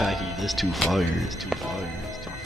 packy. This too fire. It's too fire. Too fire.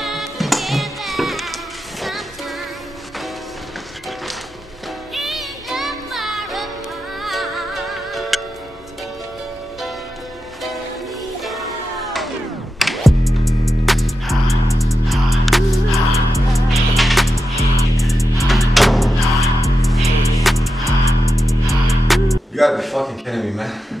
Me, man.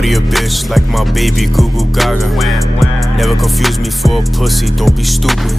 A bitch like my baby Goo Goo Gaga. Never confuse me for a pussy, don't be stupid.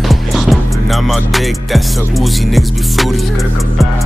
Not my dick, that's a Uzi, niggas be fruity.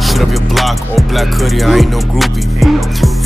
Shoot up your block, all black hoodie, I ain't no groupie.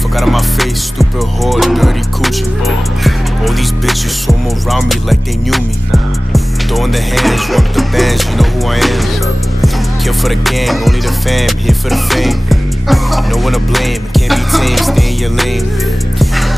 Fuck out of my face, stupid whore, dirty coochie. All these bitches swim around me like they knew me. Throwing the hands, run the bands, you know who I am. Kill for the gang, only the fam, here for the fame. No one to blame, can't be tame, stay in your lane.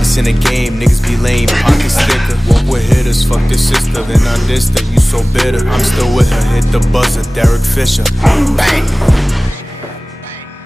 It's in a game, niggas be lame, pocket sticker. Walk with hitters, fuck this sister, then I dissed her. You so bitter, I'm still with her. Hit the buzzer, Derek Fisher.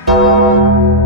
Bang!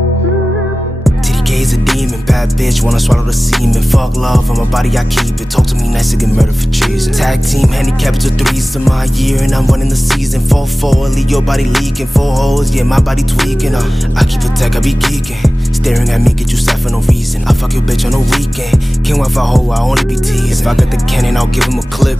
TDK's a demon, bad bitch, wanna swallow the semen. Fuck love, on my body I keep it. Talk to me nice to get murdered for treason. Tag team, handicapped to threes to my year, and I'm running the season. 4 4, leave your body leaking. Four hoes, yeah, my body tweaking. Uh, I keep a tech, I be geeking. Staring at me, get you sad for no reason. I fuck your bitch on the weekend. Can't wait for a hoe, I only be teasing. If I got the cannon, I'll give him a clip.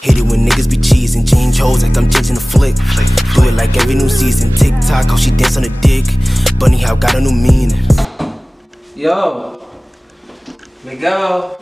Hate it when niggas be cheesing, change hoes like I'm changing the flick. Do it like every new season. TikTok, how she dance on the dick. Bunny, how got a new meaning. Yo, Miguel.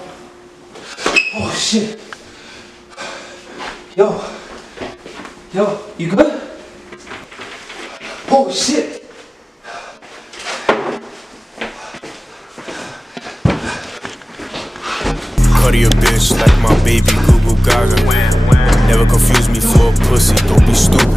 Oh shit. Yo, yo, you good? Oh shit. Cuddy a bitch like my baby Goo Goo Gaga. Never confuse me for a pussy, don't be stupid.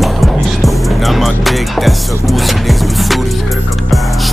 Not my dick, that's a Uzi, niggas be fruity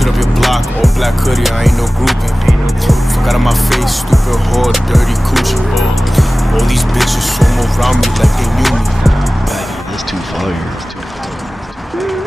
shoot up your block, all black hoodie, I ain't no grouping. Fuck out of my face, stupid whore, dirty coochie. All these bitches swarm around me like they knew me. That's too fire. That's too fire.